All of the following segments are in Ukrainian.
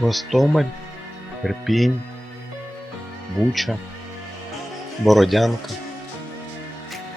Гостомель, Ірпінь, Буча, Бородянка.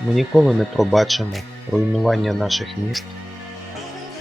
Ми ніколи не пробачимо руйнування наших міст,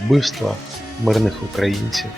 вбивства мирних українців.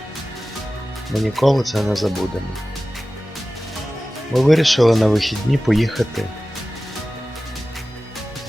Ми ніколи це не забудемо. Ми вирішили на вихідні поїхати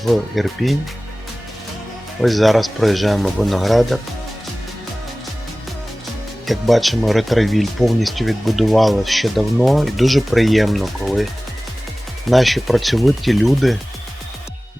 в Ірпінь. Ось зараз проїжджаємо Виноградар. Як бачимо, ретровіль повністю відбудували ще давно і дуже приємно, коли наші працьовиті люди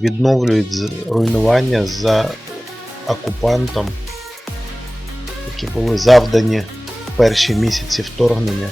відновлюють руйнування за окупантом, які були завдані в перші місяці вторгнення.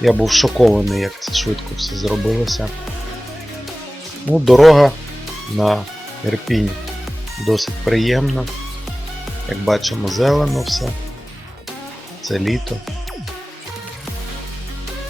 Я був шокований, як це швидко все зробилося. Ну, дорога на Ірпінь досить приємна. Як бачимо, зелено все. Це літо.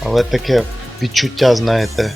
Але таке відчуття, знаєте,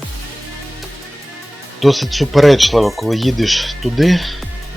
досить суперечливе, коли їдеш туди.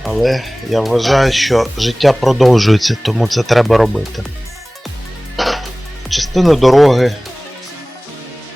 Але я вважаю, що життя продовжується, тому це треба робити. Частину дороги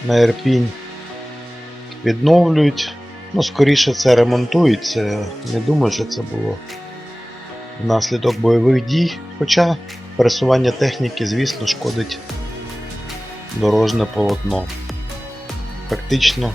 на Ірпінь відновлюють. Ну, скоріше це ремонтують. Це не думаю, що це було внаслідок бойових дій. Хоча пересування техніки, звісно, шкодить дорожне полотно. Фактично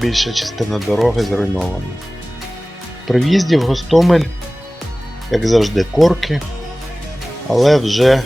більша частина дороги зруйнована. При в'їзді в Гостомель, як завжди, корки, але вже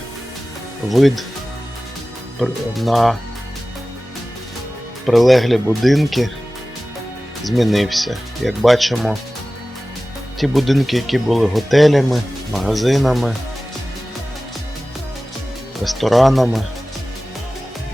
вид на прилеглі будинки змінився. Як бачимо, ті будинки, які були готелями, магазинами, ресторанами,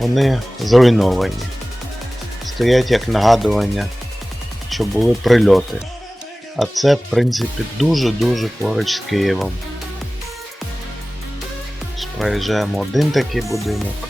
вони зруйновані. Стоять як нагадування, що були прильоти. А це, в принципі, дуже-дуже поруч з Києвом. Проїжджаємо один такий будинок.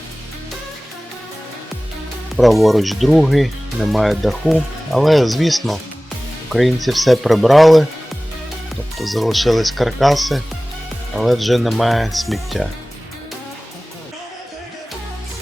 Праворуч другий, немає даху, але звісно, українці все прибрали, тобто залишились каркаси, але вже немає сміття.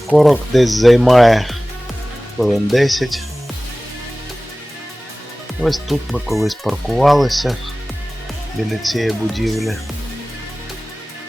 Корок десь займає хвилин 10. Ось тут ми колись паркувалися біля цієї будівлі.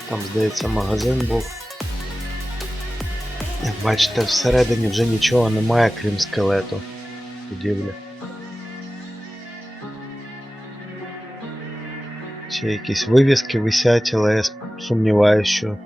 Там, здається, магазин був. Як бачите, всередині вже нічого немає, крім скелету будівлі. Ще якісь вивіски висять, але я сумніваюся, що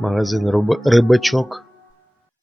магазин Риб- рибачок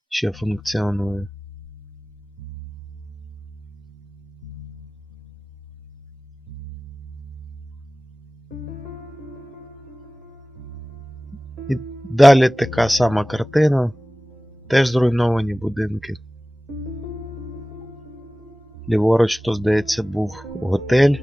ще функціонує. І далі така сама картина. Теж зруйновані будинки. Ліворуч, то, здається, був готель.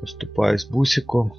Поступаюсь бусіку.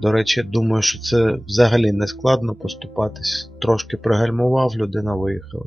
До речі, думаю, що це взагалі не складно поступатись. Трошки пригальмував, людина виїхала.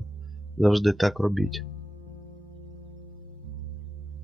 Завжди так робіть.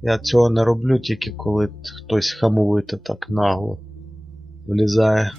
Я цього не роблю тільки коли хтось хамовито так нагло влізає.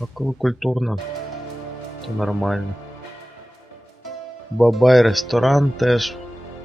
А коли культурно, то нормально. Бабай ресторан теж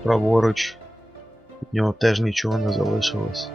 праворуч. Від нього теж нічого не залишилось.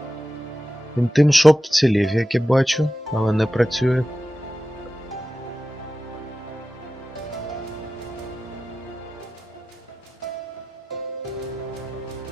Інтим шоп вцілів, як я бачу, але не працює.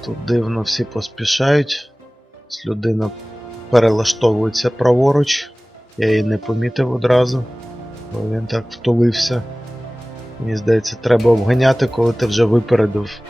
Тут дивно всі поспішають. Людина перелаштовується праворуч. Я її не помітив одразу, бо він так втулився. Мені здається, треба обганяти, коли ти вже випередив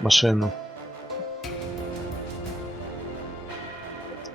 машину.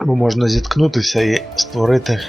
Бо можна зіткнутися і створити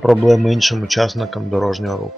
проблеми іншим учасникам дорожнього руху.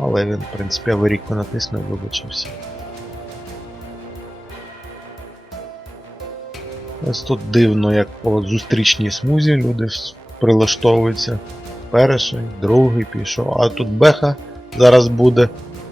Але він, в принципі, аварійку натиснув і вибачився. Ось тут дивно, як по зустрічній смузі люди прилаштовуються. Перший, другий пішов, а тут беха зараз буде,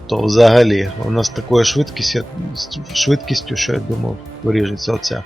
то взагалі вона з такою швидкістю, швидкістю, що я думав, виріжеться оця.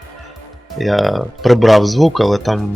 Я прибрав звук, але там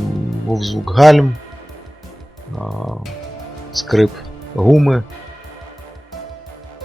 був звук гальм, скрип гуми.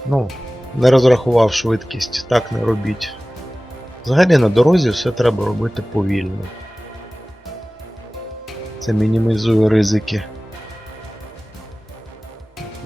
Ну, не розрахував швидкість, так не робіть. Взагалі на дорозі все треба робити повільно. Це мінімізує ризики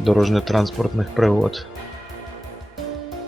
дорожньо-транспортних пригод.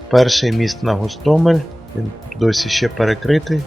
Перший міст на Гостомель, він досі ще перекритий,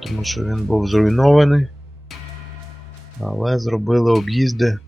тому що він був зруйнований. Але зробили об'їзди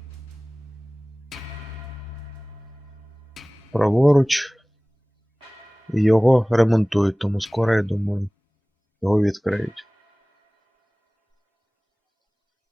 праворуч і його ремонтують, тому скоро, я думаю, його відкриють.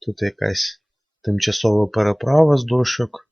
Тут якась тимчасова переправа з дощок.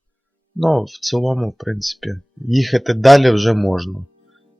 Ну, в цілому, в принципі, їхати далі вже можна.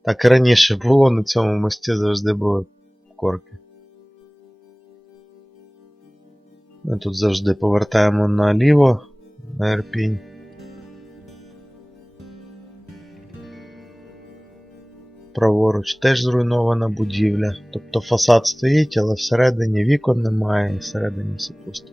Так і раніше було, на цьому мості завжди були корки. Ми тут завжди повертаємо наліво, на Ірпінь. Праворуч теж зруйнована будівля. Тобто фасад стоїть, але всередині вікон немає і всередині все пусто.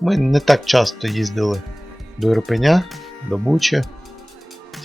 Ми не так часто їздили до Ірпеня, до Бучі,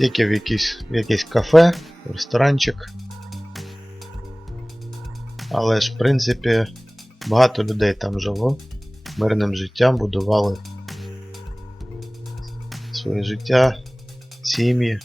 тільки в якийсь, в якесь кафе, ресторанчик. Але ж, в принципі, багато людей там жило, мирним життям будували своє життя, сім'ї.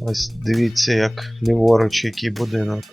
Ось дивіться, як ліворуч, який будинок.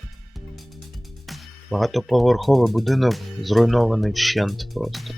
Багатоповерховий будинок зруйнований вщент просто.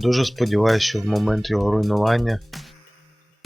Дуже сподіваюся, що в момент його руйнування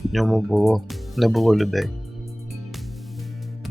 в ньому було, не було людей.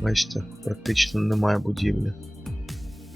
Бачите, практично немає будівлі.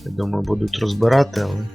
Я думаю, будуть розбирати, але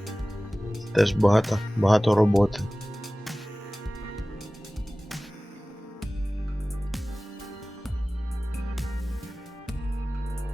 теж багато, багато роботи.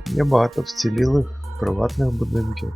Є багато вцілілих приватних будинків.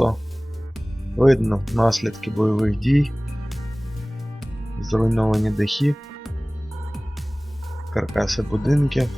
Тобто видно наслідки бойових дій, зруйновані дахи, каркаси будинків,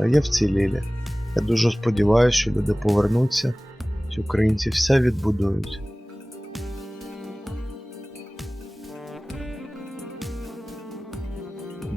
а є вцілілі. Я дуже сподіваюся, що люди повернуться, що українці все відбудують.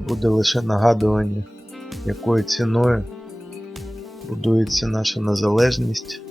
Буде лише нагадування, якою ціною будується наша незалежність.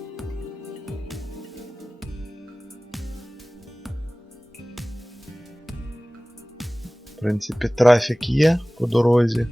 Принципі, трафік є по дорозі.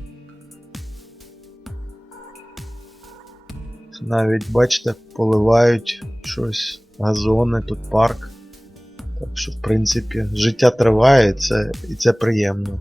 Навіть, бачите, поливають щось, газони, тут парк. Так що, в принципі, життя триває і це, і це приємно.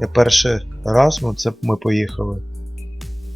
Я перший раз, ну це ми поїхали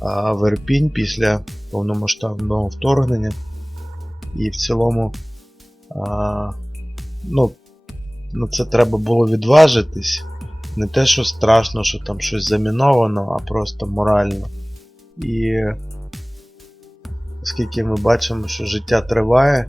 а, в Ірпінь після повномасштабного вторгнення. І в цілому, а, ну, ну це треба було відважитись. Не те, що страшно, що там щось заміновано, а просто морально. І оскільки ми бачимо, що життя триває,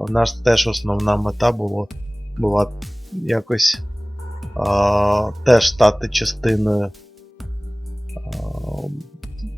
у нас теж основна мета було, була якось а, теж стати частиною а,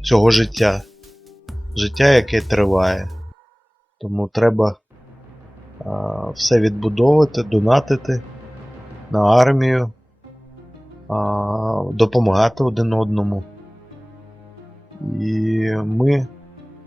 цього життя. Життя, яке триває. Тому треба все відбудовувати, донатити на армію, допомагати один одному. І ми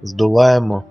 здолаємо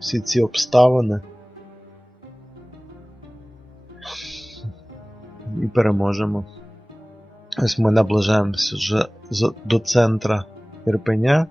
всі ці обставини і переможемо. Ось ми наближаємося вже до центра Ірпеня.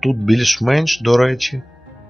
Тут більш-менш, до речі,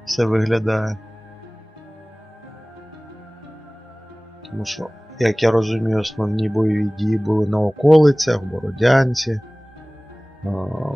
все виглядає. Тому що, як я розумію, основні бойові дії були на околицях, в Бородянці.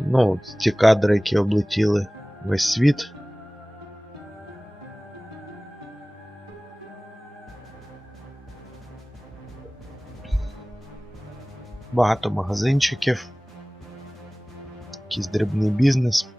Ну, ті кадри, які облетіли весь світ. Багато магазинчиків, якийсь дрібний бізнес.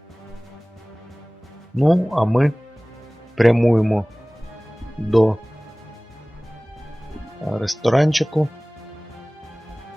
Ну, а ми прямуємо до ресторанчику,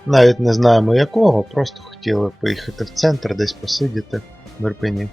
Навіть не знаємо якого, просто хотіли поїхати в центр, десь посидіти в Ірпені.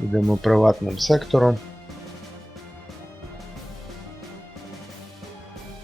Йдемо приватним сектором.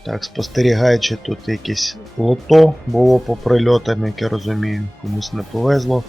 Так, спостерігаючи, тут якесь лото було по прильотам, як я розумію, комусь не повезло.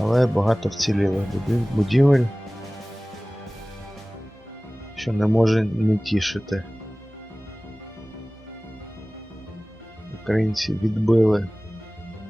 Але багато вцілілих будівель, що не може не тішити. Українці відбили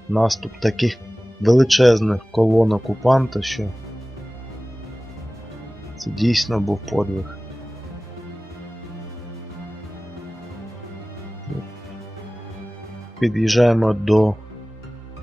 наступ таких величезних колон окупанта, що це дійсно був подвиг. Під'їжджаємо до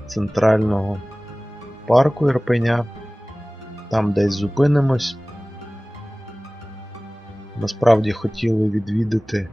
центрального парку Ірпеня. Там десь зупинимось. Насправді хотіли відвідати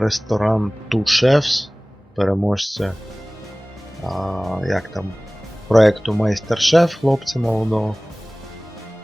ресторан Two Chefs, переможця як там, проекту Майстер-Шеф хлопця молодого.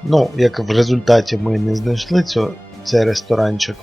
Ну, як в результаті ми не знайшли цього, цей ресторанчик.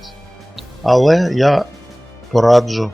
Але я пораджу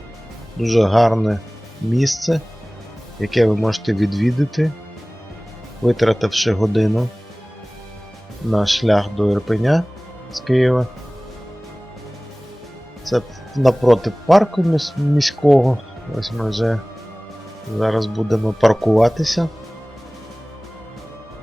дуже гарне місце, яке ви можете відвідати, витративши годину на шлях до Ірпеня з Києва. Це напроти парку міського. Ось ми вже зараз будемо паркуватися.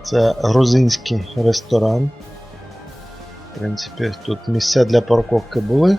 Це грузинський ресторан. В принципі, тут місця для парковки були.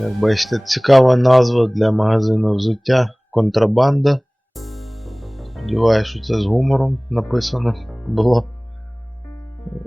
Як бачите, цікава назва для магазину взуття контрабанда. Сподіваюся, що це з гумором написано було.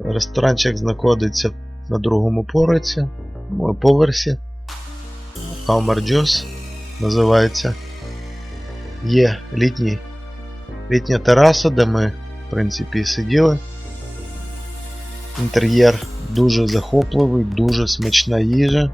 Ресторанчик знаходиться на другому поверсі. Поверсі. Joss називається. Є літній, літня тераса, де ми, в принципі, сиділи. Інтер'єр дуже захопливий, дуже смачна їжа.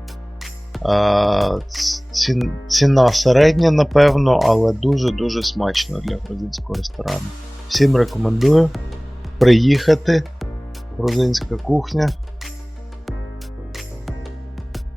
Ціна середня, напевно, але дуже-дуже смачно для грузинського ресторану. Всім рекомендую приїхати. Грузинська кухня.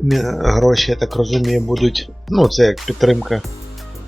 Мі- Гроші, я так розумію, будуть. Ну, це як підтримка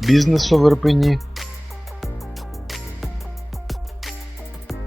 бізнесу в Ірпені.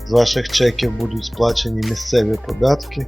З ваших чеків будуть сплачені місцеві податки.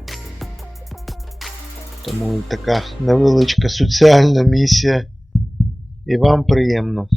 Тому така невеличка соціальна місія. І вам приємно.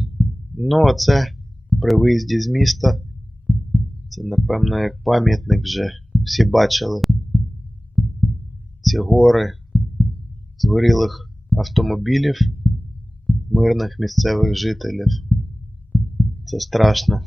Ну, а це при виїзді з міста. Це, напевно, як пам'ятник вже всі бачили. Ці гори згорілих автомобілів, мирних місцевих жителів. Це страшно.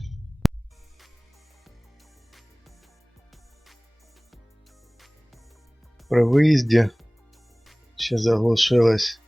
При виїзді ще залишилась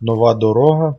нова дорога.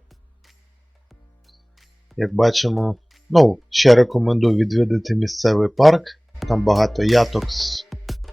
Як бачимо, ну, ще рекомендую відвідати місцевий парк. Там багато яток з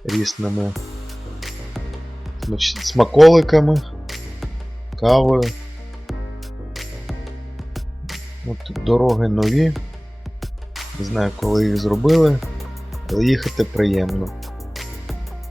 різними смач- смаколиками, кавою. От дороги нові. Не знаю, коли їх зробили, але їхати приємно.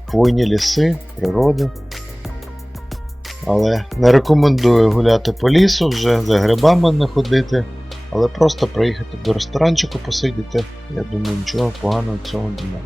Хвойні ліси, природа. Але не рекомендую гуляти по лісу, вже за грибами не ходити, але просто приїхати до ресторанчику посидіти. Я думаю, нічого поганого в цьому немає.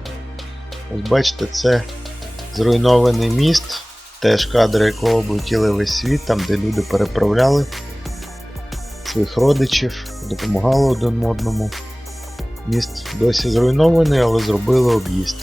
Ось бачите, це зруйнований міст, теж кадри якого облетіли весь світ, там де люди переправляли своїх родичів, допомагали один одному. Міст досі зруйнований, але зробили об'їзд.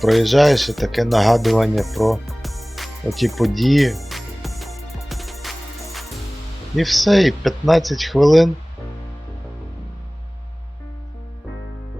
Проїжджаєш і таке нагадування про оті події. І все, і 15 хвилин.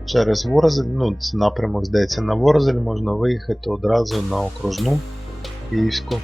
Через Ворзель, ну, це напрямок, здається, на Ворзель можна виїхати одразу на окружну Київську.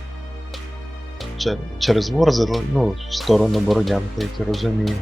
Чер- Через Ворзель, ну, в сторону Бородянки, як я розумію.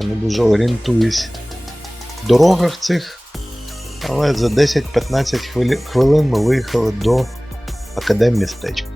Я не дуже орієнтуюсь в дорогах цих. Але за 10-15 хвилі- хвилин ми виїхали до Академмістечка.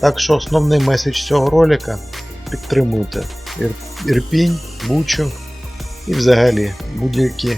Так що основний меседж цього ролика підтримуйте Ір- Ірпінь, Бучу і взагалі будь-які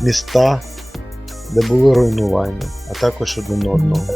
міста, де були руйнування, а також один одного.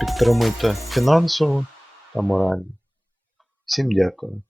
Підтримуйте фінансово та морально. Всім дякую.